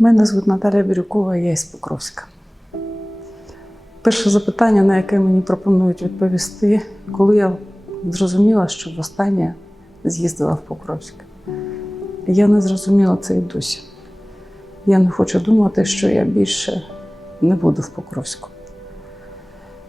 Мене звуть Наталя Бірюкова, я із Покровська. Перше запитання, на яке мені пропонують відповісти, коли я зрозуміла, що востаннє з'їздила в Покровськ. Я не зрозуміла це і досі. Я не хочу думати, що я більше не буду в Покровську.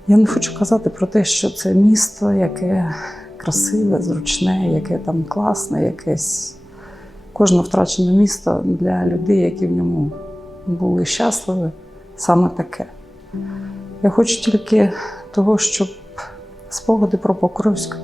Я не хочу казати про те, що це місто, яке красиве, зручне, яке там класне, якесь кожне втрачене місто для людей, які в ньому були щасливі, саме таке. Я хочу тільки того, щоб спогади про Покровськ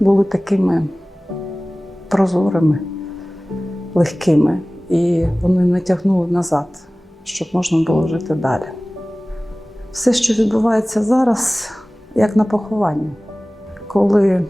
були такими прозорими, легкими, і вони не тягнули назад, щоб можна було жити далі. Все, що відбувається зараз, як на похованні, коли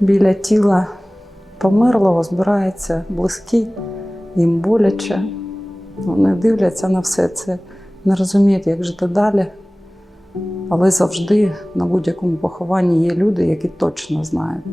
біля тіла померлого збирається близькі, їм боляче. Вони дивляться на все це, не розуміють, як жити далі. Але завжди на будь-якому похованні є люди, які точно знають,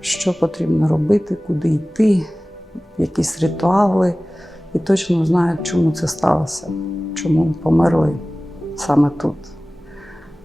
що потрібно робити, куди йти, якісь ритуали, і точно знають, чому це сталося, чому померли саме тут.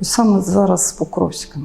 І саме зараз з Покровськом.